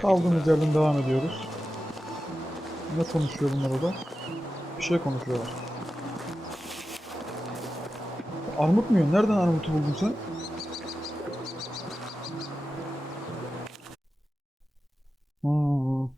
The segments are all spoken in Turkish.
Kaldığımız yerden devam ediyoruz. Ne konuşuyor bunlar orada? Bir şey konuşuyorlar. Armut mu yiyorsun? Nereden armutu buldun sen? Hmm.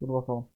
Dur bakalım.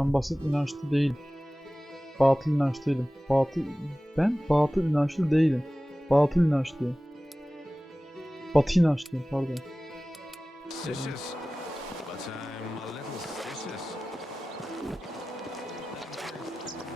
Ben basit inançlı değilim. Batıl inanç değilim. Batıl... Ben batıl inançlı değilim. Batıl inançlıyım. Batı inançlıyım pardon. Suspicious, but I'm a little suspicious.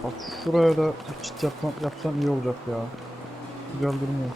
Bak şuraya da bir çit yapma, yapsam iyi olacak ya. Güzel durmuyor.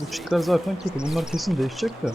Bu çitler zaten kötü. Bunlar kesin değişecek de.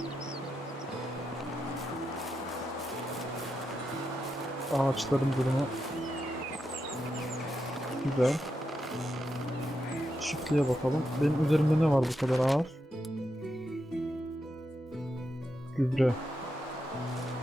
Ağaçların durumu güzel. Çiftliğe bakalım. Benim üzerimde ne var bu kadar ağır? Gübre.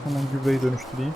Hemen gübreyi dönüştüreyim.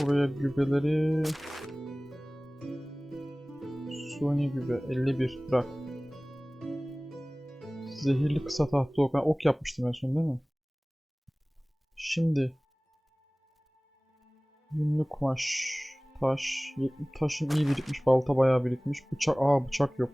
Buraya gübreleri suni gübre 51 bırak. Zehirli kısa tahta ok. Ben ok yapmıştım en son değil mi? Şimdi Yünlü kumaş, taş, taşın iyi birikmiş, balta bayağı birikmiş. Bıçak, aa bıçak yok.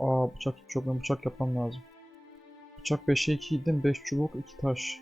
Aa bıçak hiç yok, ben bıçak yapmam lazım. Bıçak 5'e 2 idim, 5 çubuk, 2 taş.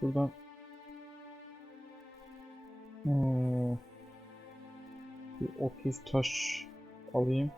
Şuradan... Hmm. Bir 30 taş alayım.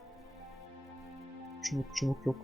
Çubuk çubuk yok.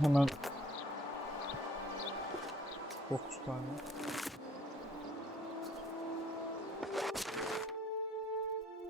Hemen 9 tane.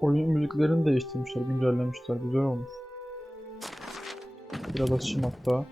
Oyun müziklerini değiştirmişler, güncellemişler. Güzel olmuş. Biraz açayım hatta.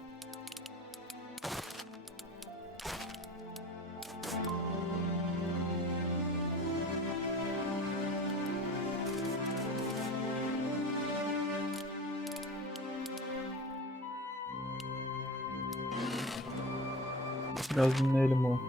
Biraz dinleyelim bunu.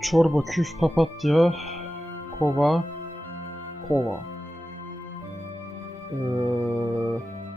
Çorba, küf, papatya, kova, kova. Ee,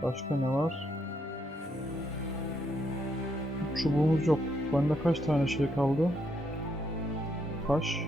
başka ne var? Çubuğumuz yok. Bende kaç tane şey kaldı? Taş.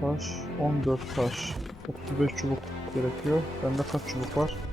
Taş. 14 taş. 35 çubuk gerekiyor. Bende kaç çubuk var?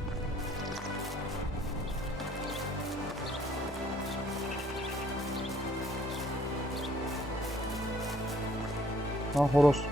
Ha horoz.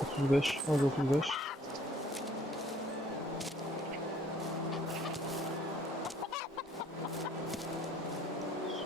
Otuz beş, hadi otuz beş.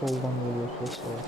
Soldan geliyor ses evet.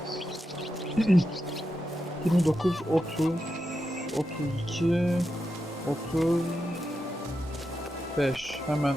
29, 30, 32, 35. Hemen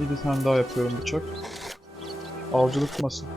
7 tane daha yapıyorum bıçak. Avcılık masın.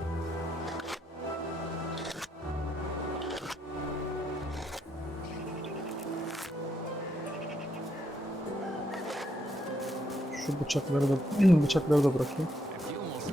Şu bıçakları da bıçakları da bırakayım.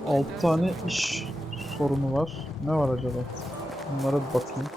6 tane iş sorunu var. Ne var acaba? Bunlara bir bakayım.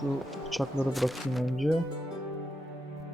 Şu bıçakları bırakayım önce.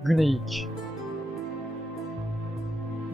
Güneyik.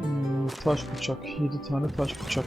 Hmm, taş bıçak. 7 tane taş bıçak.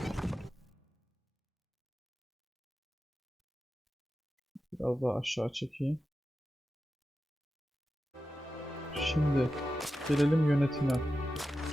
Biraz daha aşağı çekeyim. Şimdi gelelim yönetime.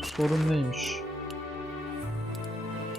Sorun neymiş?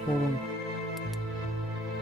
Sorun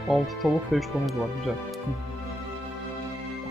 6 tavuk 5 domuz var güzel. Hı.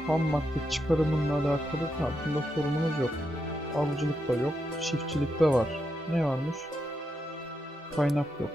Ham madde çıkarımınla alakalı hakkında sorunumuz yok. Avcılıkta yok, çiftçilikte var. Ne varmış? Kaynak yok.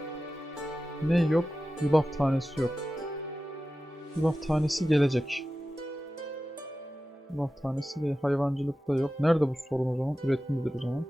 Ne yok? Yulaf tanesi yok. Yulaf tanesi gelecek. Yulaf tanesi de hayvancılıkta yok. Nerede bu sorun o zaman? Üretimidir o zaman.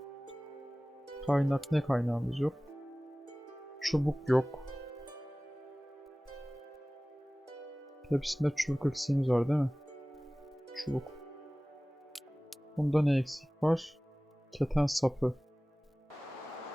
Kaynak ne kaynağımız yok. Çubuk yok. Hepsinde çubuk eksiğimiz var değil mi? Çubuk. Bunda ne eksik var? Keten sapı.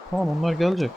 Tamam onlar gelecek.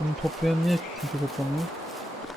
Bunu toplayan niye kimse toplamıyor?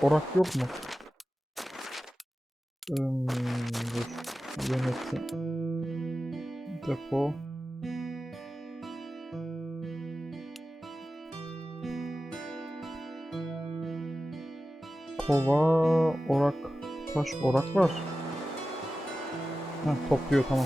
Orak yok mu? Hmm, dur. Yönetim. Depo. Kova, orak, taş, orak var. Heh, topluyor tamam.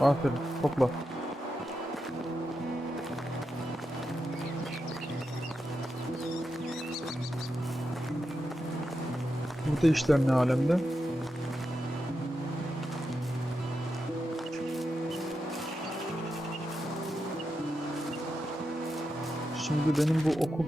Aferin, topla. Burada işler ne alemde? Şimdi benim bu okul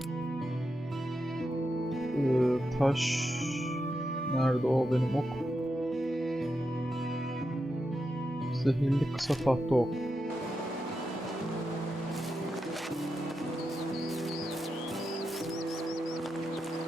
Ee, taş nerede o benim ok? Zehirli kısa tahta ok.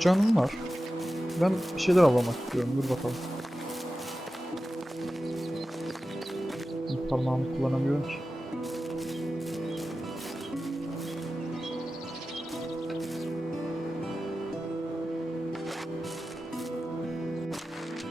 Canım var. Ben bir şeyler avlamak istiyorum. Dur bakalım. Parmağımı kullanamıyorum ki.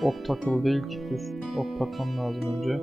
Ok takılı değil ki. Dur. Ok takmam lazım önce.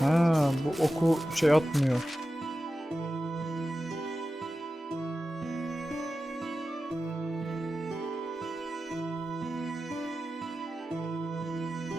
Ha, bu oku şey atmıyor.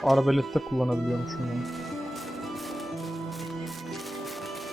Arbelette kullanabiliyormuşum yani.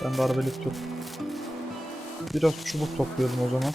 Ben de arbelet yok. Biraz çubuk toplayalım o zaman.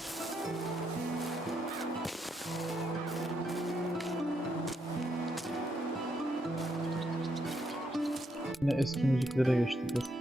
Yine eski müziklere geçtik.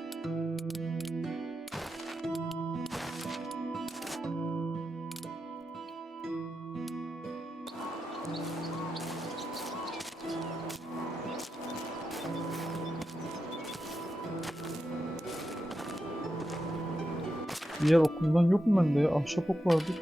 Diğer okumdan yok mu bende ya? Ahşap ok vardır.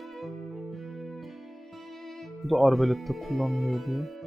Bu da arbelette kullanılıyor diyor.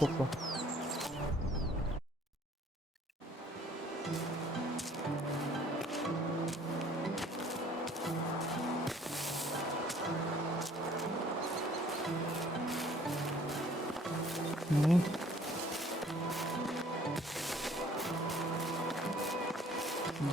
Topla.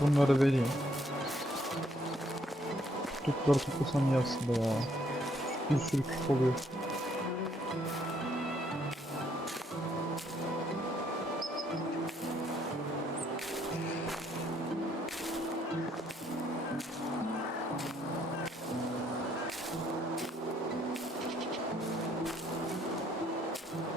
Bunları vereyim. Tutları toplasam iyi aslında ya. Bir sürü küp oluyor.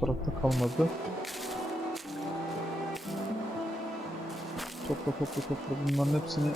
tarafta kalmadı. Topla topla topla bunların hepsini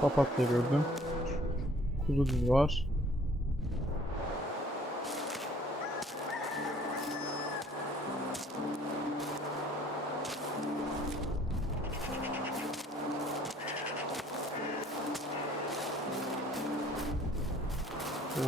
papatya gördüm. Kuzu düz var.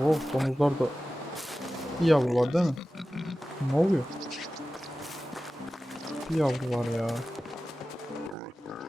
Oh domuzlar da bir yavru var değil mi? Ne oluyor? Bir yavru var ya.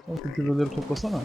Oğlum şu toplasana.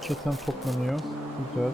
Keten toplanıyor. Güzel.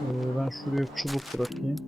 Ee, ben şuraya çubuk bırakayım.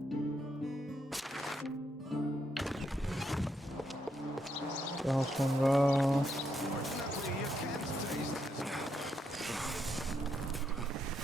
Daha sonra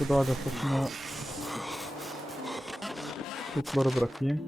this. gıda deposuna dutları bırakayım.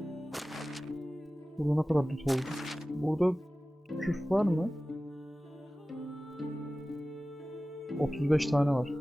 Burada ne kadar dut oldu? Burada küf var mı? 35 tane var.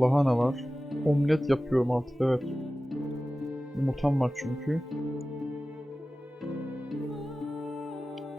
Lahana var. Omlet yapıyorum artık evet. Yumurtam var çünkü.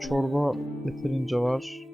Çorba yeterince var.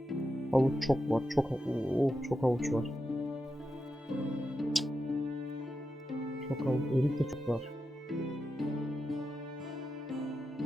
Havuç çok var. Çok Oo, çok havuç var. Çok havuç. Erik de çok var.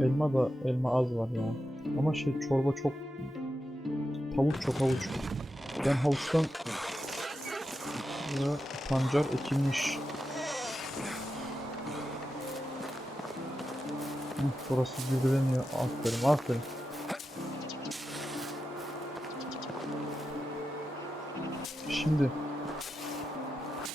Elma da elma az var ya. Ama şey çorba çok tavuk çok havuç. Ben havuçtan ve pancar ekilmiş. Hı, burası gübreleniyor. Aferin aferin. Şimdi done.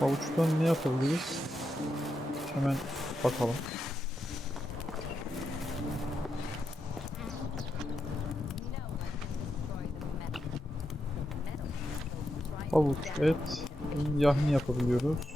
havuçtan ne yapabiliriz? Hemen bakalım. Havuç, et, yahni yapabiliyoruz.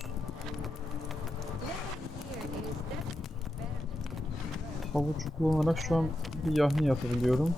Havucu kullanarak şu an bir yahni yapabiliyorum.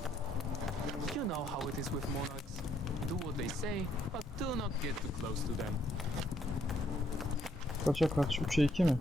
You know how it is with monarchs. Do what they say, but do not get too close to them. Kaça kaç? 3'e 2 mi?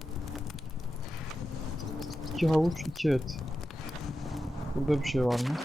2 havuç, 2 et. Burada bir şey var mı?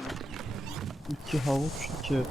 2 havuç, 2 et.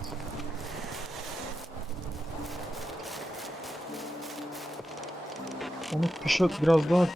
Onu kışa biraz daha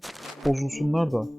bozulsunlar da.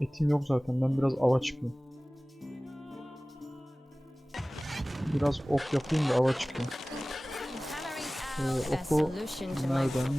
Etim yok zaten. Ben biraz ava çıkayım. Biraz ok yapayım da ava çıkayım. Ee, oku nereden?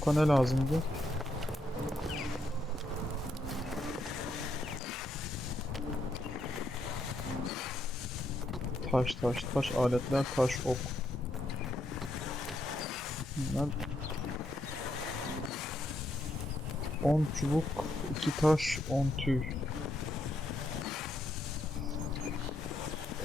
Oka ne lazımdı? Taş taş taş aletler taş ok. Bunlar 10 çubuk, 2 taş, 10 tüy.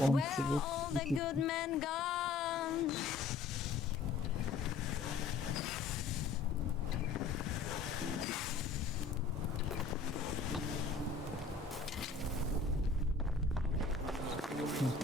10 Where çubuk, all the 2 good men gone?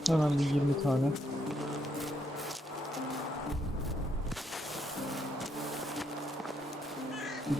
Hemen bir 20 tane.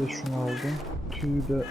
De şunu aldım. Tüyü de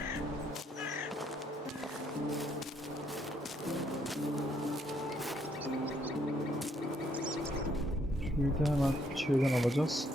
Tüyü de hemen şeyden alacağız.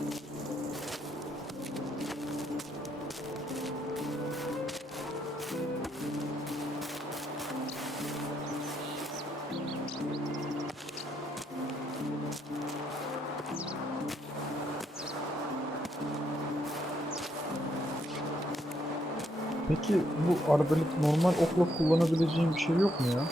Peki bu arbelet normal okla kullanabileceğim bir şey yok mu ya?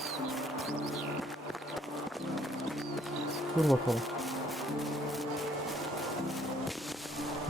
Dur bakalım.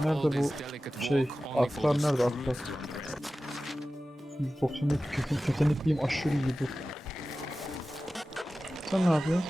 Nerede bu şey, atlar nerede, atlar? to rest. 192 keten, ketenekliyim aşırı iyi dur. Sen ne yapıyorsun?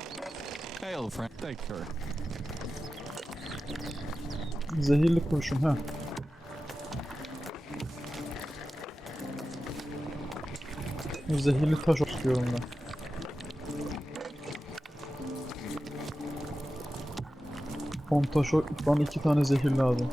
Hail, friend. Take care. Zehirli kurşun ha. Zehirli taş istiyorum ben. On taş bana iki tane zehir lazım.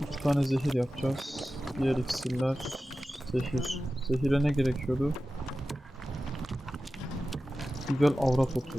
İki tane zehir yapacağız. Diğer iksirler zehir. Zehire ne gerekiyordu? Güzel avrat otu.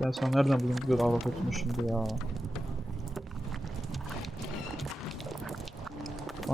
Ben sana nereden bulayım güzel avrat otunu şimdi ya.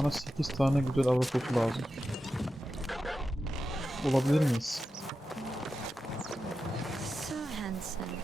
Bana 8 tane güzel avrat otu lazım. Bulabilir miyiz? So handsome.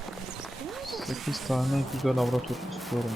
Why does 8 tane güzel avrat otu istiyorum.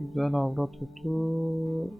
Güzel avrat otu...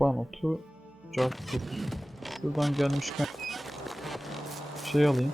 Ban otu, cartut. Şuradan gelmişken şey alayım.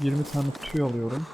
20 tane tüy alıyorum.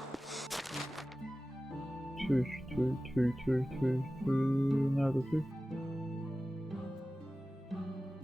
Tüy, tüy, tüy, tüy, tüy, tüy. Nerede tüy?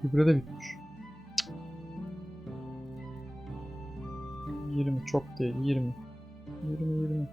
Gübre de bitmiş. Cık. 20 çok değil 20. 20 20.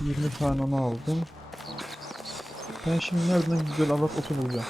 20 tane onu aldım. Ben şimdi nereden güzel avrat otu bulacağım?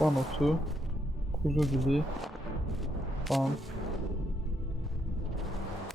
Ban otu, kuzu dili, ban,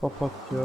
papatya,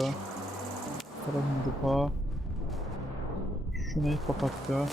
kara hindiba, şu ne papatya,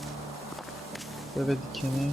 deve dikeni,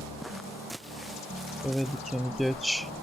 deve dikeni geç.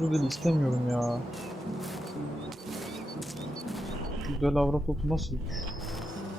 Kuzu dili istemiyorum ya. Güzel avrat otu nasıl?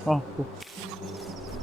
Ah bu.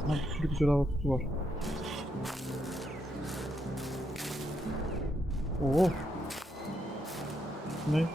Ha, bir sürü güzel avrat otu var. Oo. Ne?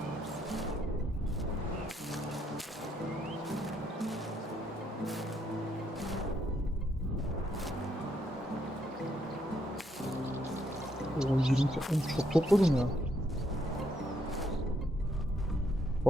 Oo 20 ta- Oğlum çok topladım ya.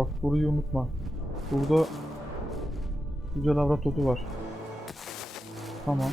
Bak burayı unutma. Burada güzel avrat otu var. Tamam.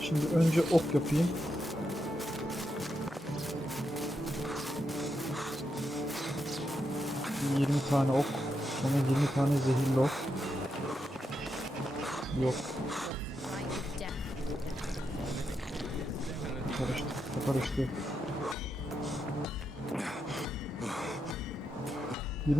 Şimdi önce ok yapayım. 20 tane ok. Sonra 20 tane zehirli ok. Yok. İn our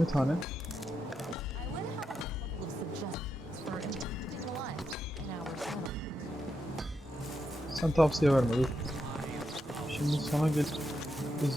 settlement. Sen tavsiye verme dur. Şimdi sana gel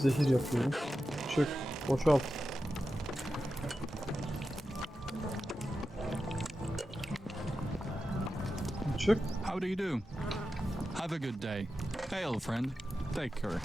zehir yapıyorum. Çık. Boşalt. Çık. How do you do? Have a good day. Hail, friend. Take care.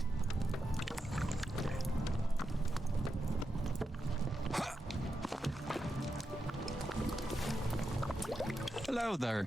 Hello there.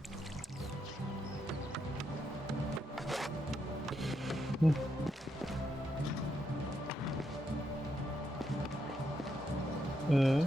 Ee.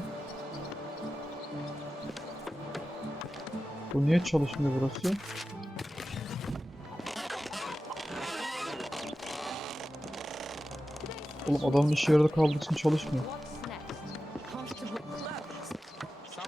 Bu niye çalışmıyor burası? Oğlum adamın işi yarıda kaldığı için çalışmıyor.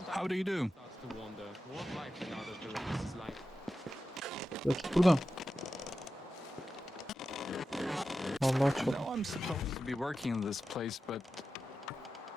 How do you do? Ya buradan. Allah I çok. I'm supposed to be working in this place, but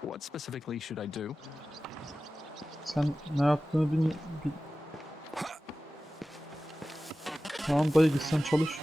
what specifically should I do? Sen ne yaptığını bil... bil- Tamam dayı git sen çalış.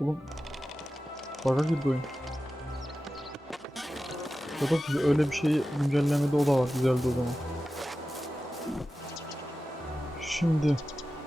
Oğlum Bug'a girdi oyun. Ya da öyle bir şeyi güncellemede o da var güzeldi o zaman. Şimdi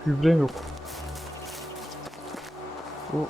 gübre yok. O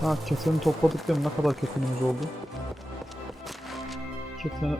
Ha keteni topladık değil mi? Ne kadar ketenimiz oldu? Keten...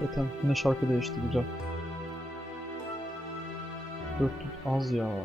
Keten yine şarkı değişti güzel. 400 az ya.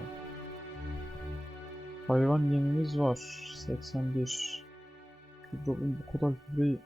Hayvan yemimiz var. 81. Gübre, bu kadar gübreyi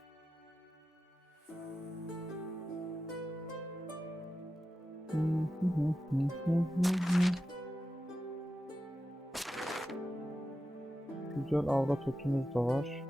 Güzel avrat otumuz da var.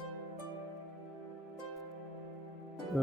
Ee,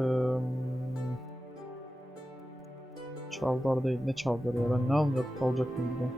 Çavdar değil. Ne çavdarı ya? Ben ne alacak, alacaktım buradan?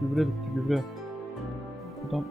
Gübre bitti, gübre. Buradan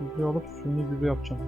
gübre alıp suni gübre yapacağım.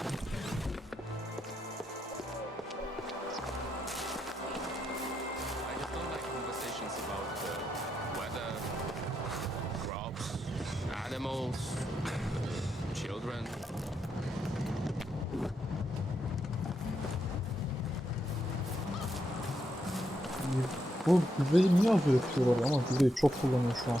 Gübreyi çok kullanıyor şu an.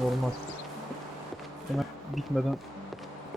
Normal. Hemen bitmeden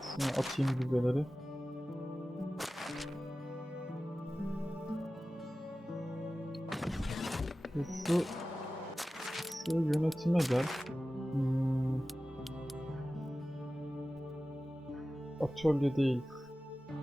şunu atayım gübreleri. Şu şu yönetime gel. Hmm. Atölye değil.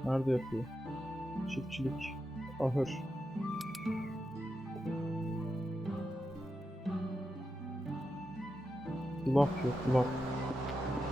Nerede yapıyor? Çiftçilik. Ahır. Laf yok laf.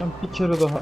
Ben bir kere daha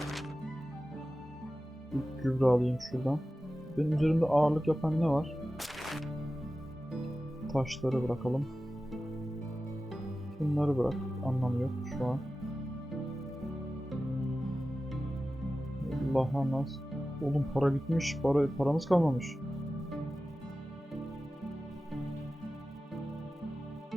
bir gübre alayım şuradan. Benim üzerimde ağırlık yapan ne var? Taşları bırakalım. Bunları bırak. Anlamı yok şu an. Lahana. Oğlum para gitmiş. Para, paramız kalmamış.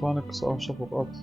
Tane kısa ahşap ok at.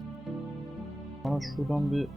Bana şuradan bir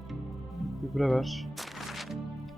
gübre ver.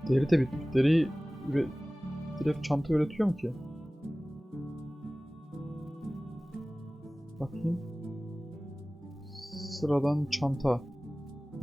Deri de bitmiş. Deriyi üre- direkt çanta üretiyor mu ki? Bakayım. Sıradan çanta.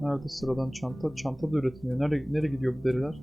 Nerede sıradan çanta? Çanta da üretiliyor. Nereye, nereye gidiyor bu deriler?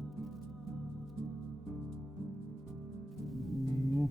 Hmm.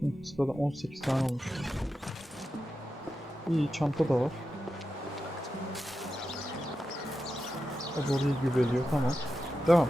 Hı, Sıradan 18 tane olmuş. İyi çanta da var. Da orayı gübreliyor tamam. Devam.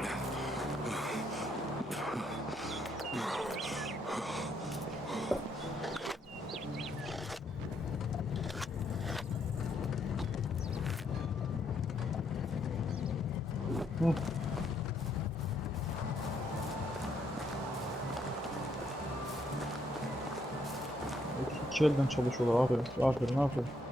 İki elden çalışıyorlar. Aferin, aferin, aferin.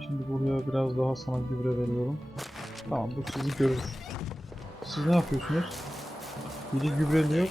Şimdi buraya biraz daha sana gübre veriyorum. Tamam, bu sizi görür. Siz ne yapıyorsunuz? Biri gübreliyor,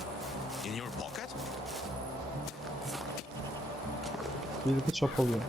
biri de çapalıyor.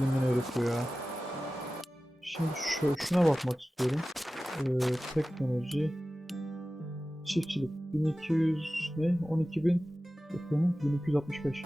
Bana öğretiyor ya? Şimdi şu, şuna bakmak istiyorum. Ee, teknoloji çiftçilik 1200 ne? 12000 efendim 1265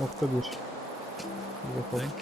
nokta 1 Bir bakalım.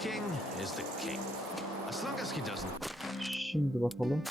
Şimdi bakalım.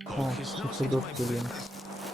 İnto 04 my geliyormuş. business.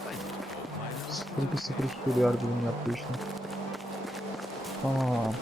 I don't know my 0202 geliyor her birinin yaptığı işlem. Tamam.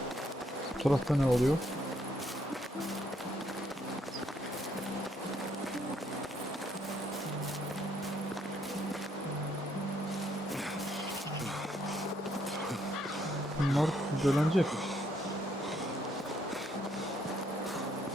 Bu tarafta ne oluyor? Bunlar güzelenecek.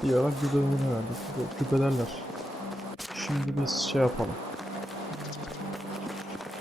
Bir ara gübelerini verdik. Gü- Gübelerler. Şimdi biz şey yapalım.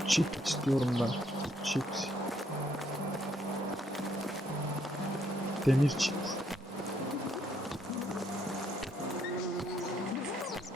Çift istiyorum ben. Çift. Demir çift.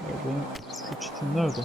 Ya benim şu çitim nerede?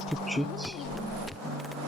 Küçük çift.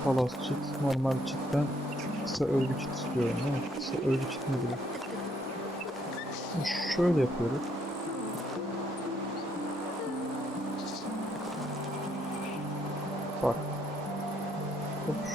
Palas çift. Normal çiftten kısa örgü çift istiyorum? Kısa örgü çift mi gibi? Şöyle yapıyoruz.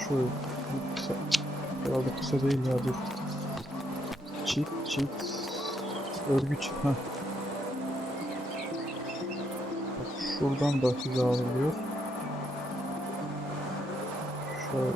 Bir kısa. Herhalde kısa değil ya dur. Çift çift. Örgü çift. Heh. Şuradan da hiza alıyor. Şöyle.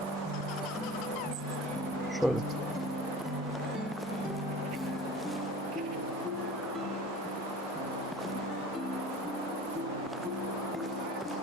Şöyle.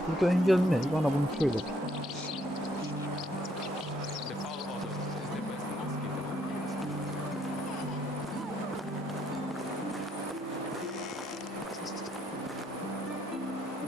Burada engel ne? Bana bunu söyle.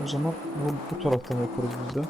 O zaman bu, bu taraftan yaparız biz de.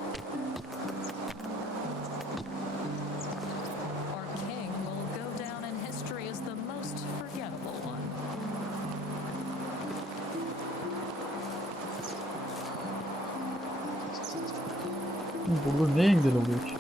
Burada ne engel oluyor ki?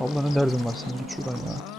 Abla ne derdin var senin? Git şuradan ya.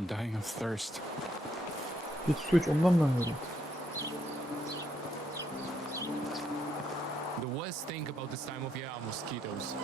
I'm dying of thirst. Git su iç ondan ben vereyim. The worst thing about this time of year are mosquitoes.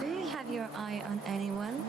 Do you have your eye on anyone?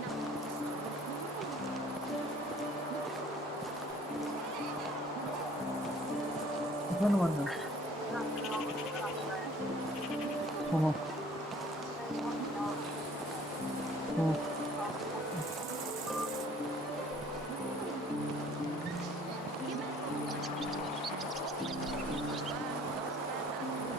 Efendim anne.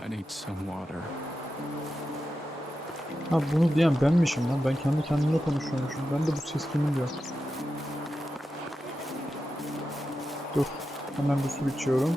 I need some water. Ha bunu diyen benmişim lan. Ben kendi kendimle konuşuyormuşum. Ben de bu ses kimin diyor. Dur. Hemen bir su içiyorum.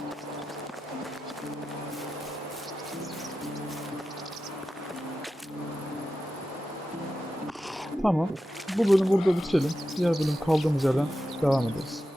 Tamam. Bu bölüm burada bitirelim. Diğer bölüm kaldığımız yerden devam ederiz.